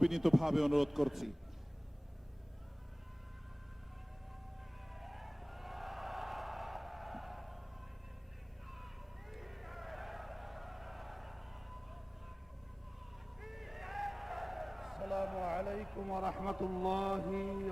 বিনীতভাবে অনুরোধ করছি السلام عليكم ورحمة الله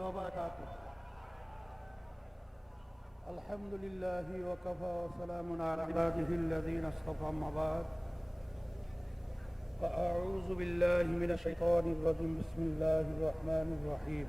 وبركاته الحمد لله وكفى وسلام على عباده الذين اصطفى أما بعد فأعوذ بالله من الشيطان الرجيم بسم الله الرحمن الرحيم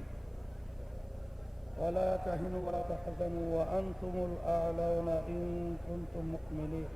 ولا تهنوا ولا تحزنوا وأنتم الأعلون إن كنتم مؤمنين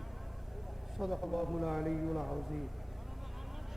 صدق الله العلي العظيم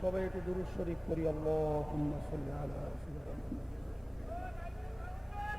সবাই একটু দুরুদ শরীফ করি আল্লাহুম্মা সাল্লি আলা সাইয়্যিদিনা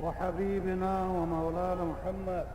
وحبيبنا ومولانا محمد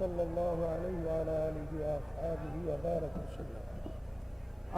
صلى الله عليه وعلى آله وأصحابه وبارك وسلم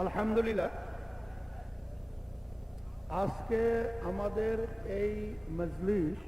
আলহামদুলিল্লাহ আজকে আমাদের এই মজলিস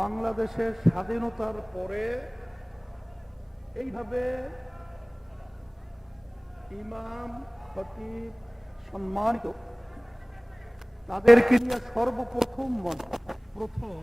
বাংলাদেশের স্বাধীনতার পরে এইভাবে ইমাম, খতিব সম্মানিত। তাদেরকে নিয়ে সর্বপ্রথম মনে, প্রথম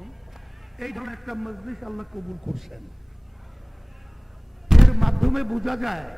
এই ধরনের একটা মজলিস আল্লাহ কবুল করছেন। এর মাধ্যমে বোঝা যায়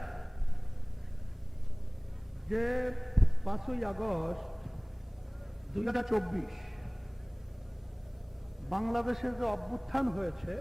যে পাঁচই আগস্ট দুই বাংলাদেশের যে অভ্যুত্থান হয়েছে,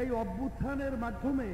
এই অভ্যুত্থানের মাধ্যমে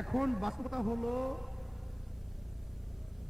এখন বাস্তবতা হলো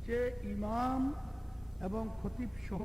যে ইমাম এবং খতিব সহ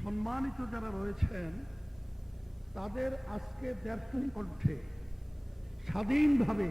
সম্মানিত যারা রয়েছেন, তাদের আজকে ব্যর্থহীন কণ্ঠে স্বাধীনভাবে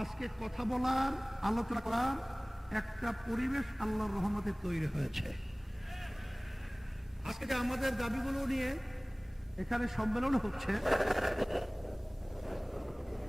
আজকে কথা বলার, আলোচনা করার একটা পরিবেশ আল্লাহর রহমতে তৈরি হয়েছে। আজকে আমাদের দাবিগুলো নিয়ে এখানে সম্মেলন হচ্ছে,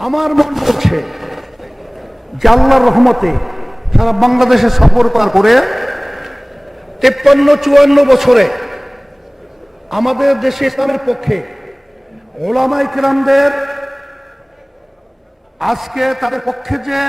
আমার মন বলছে যে আল্লাহর রহমতে সারা বাংলাদেশে সফর পার করে তেপ্পান্ন চুয়ান্ন বছরে আমাদের দেশে ইসলামের পক্ষে ওলামাই কিরামদের আজকে তাদের পক্ষে যে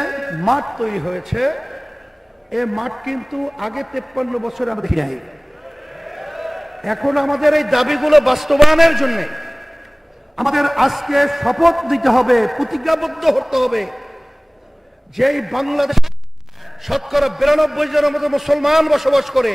মাঠ তৈরি হয়েছে এ মাঠ কিন্তু আগে তেপ্পান্ন বছরে আমরা দেখি নাই এখন আমাদের এই দাবিগুলো বাস্তবায়নের জন্য আমাদের আজকে শপথ দিতে হবে, প্রতিজ্ঞাবদ্ধ হতে হবে যে বাংলাদেশ শতকরা বিরানব্বই জনের মতো মুসলমান বসবাস করে,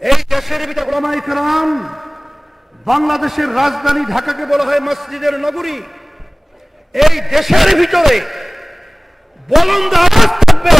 এই দেশের ভিতরে বাংলাদেশের রাজধানী ঢাকাকে বলা হয় মসজিদের নগরী, এই দেশের ভিতরে বলন্দ থাকবে।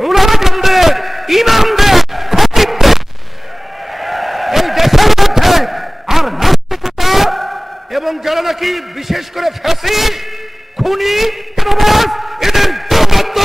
ওলামাদের ইমামদের খতিবদের এই দেশের মধ্যে আর নাস্তিকতা এবং যারা নাকি বিশেষ করে ফ্যাসি খুনি তেরোবাজ এদের দুর্গন্ধ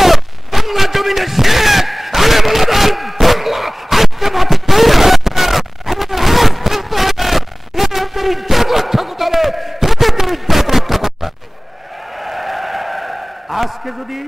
বাংলা জমিনে শেখ আলেমুলামার বাংলা আজকে মাটি তৈরি হয়েছে আমাদের আওয়াজ তুলতে হবে, ইমামদের ইজ্জত রক্ষা করতে হবে খতিবদের ইজ্জত রক্ষা করতে হবে। আজকে যদি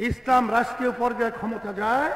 ইসলাম রাষ্ট্রীয় পর্যায়ে ক্ষমতা যায়,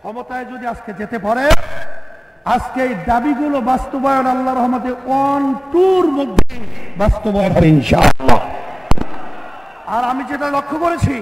ক্ষমতায় যদি আজকে যেতে পারে, আজকে এই দাবিগুলো বাস্তবায়ন আল্লাহ রহমতে ওয়ান টুর মধ্যে বাস্তবায়ন হবে ইনশাআল্লাহ। আর আমি যেটা লক্ষ্য করেছি,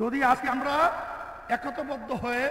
যদি আজকে আমরা একতাবদ্ধ হয়ে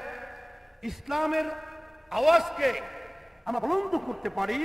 ইসলামের আওয়াজকে আমরা বলন্দ করতে পারি,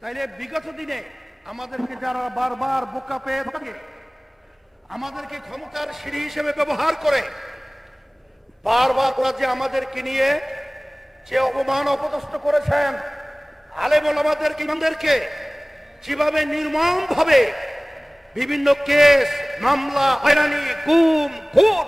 তাইলে বিগত দিনে আমাদেরকে যারা বারবার বোকা পেয়ে থাকে আমাদেরকে ক্ষমতার সিঁড়ি হিসেবে ব্যবহার করে বারবার ওরা যে আমাদেরকে নিয়ে যে অপমান অপদস্থ করেছেন আলেম ওলামাদেরকে ইমামদেরকে যেভাবে নির্মম ভাবে বিভিন্ন কেস, মামলা, হয়রানি, গুম, খুন,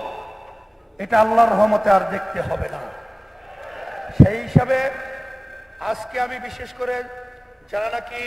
এটা আল্লাহর রহমতে আর দেখতে হবে না। সেই হিসাবে আজকে আমি বিশেষ করে যারা নাকি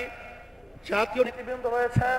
জাতীয় নীতিবৃন্দ রয়েছেন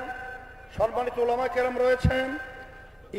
সম্মানিত ওলামা কেরাম রয়েছেন,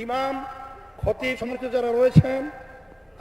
ইমাম, খতিব সম্মানিত যারা রয়েছেন,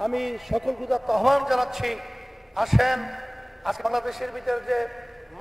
আমি সকল গুদার আহ্বান জানাচ্ছি, আসেন, আজকে বাংলাদেশের ভিতরে যে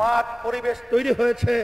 মাঠ পরিবেশ তৈরি হয়েছে,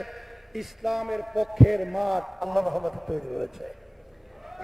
ইসলামের পক্ষের মাঠ আল্লাহ রহমতে তৈরি হয়েছে।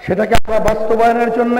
সেটাকে আমরা বাস্তবায়নের জন্য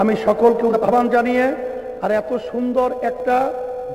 আমি সকলকে আহ্বান জানিয়ে, আর এত সুন্দর একটা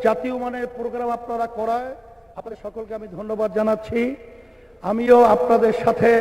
জাতীয় মানের প্রোগ্রাম আপনারা করায়, আপনাদের সকলকে আমি ধন্যবাদ জানাচ্ছি। আমিও আপনাদের সাথে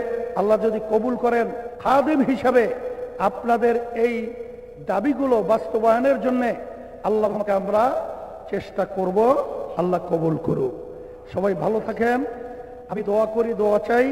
আল্লাহ যদি কবুল করেন, খাদিম হিসাবে আপনাদের এই দাবিগুলো বাস্তবায়নের জন্য আল্লাহ আমাকে আমরা চেষ্টা করব, আল্লাহ কবুল করুক। সবাই ভালো থাকেন। আমি দোয়া করি, দোয়া চাই,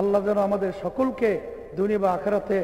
আল্লাহ যেন আমাদের সকলকে দুনিয়া বা আখেরাতে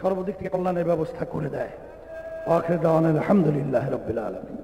সর্বদিক থেকে কল্যাণের ব্যবস্থা করে দেয়। আখের দাওয়ান আলহামদুলিল্লাহ রবিল আলমী